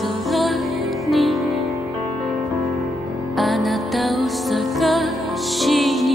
空に。あなたを探しに。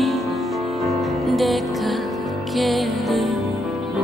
出かけるの。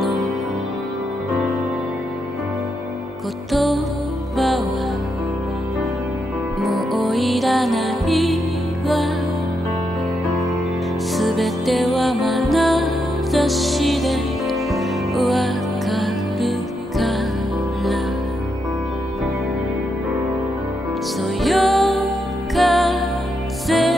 言葉はもういらないわ。すべては眼差しで。わ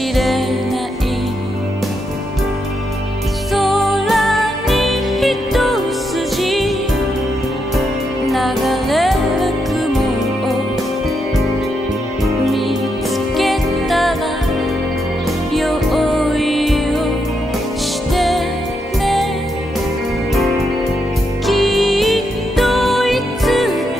she did.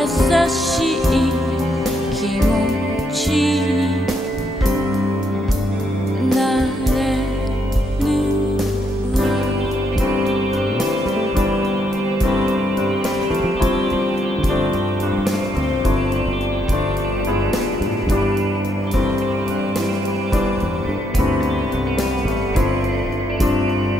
conheces-te.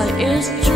God is true.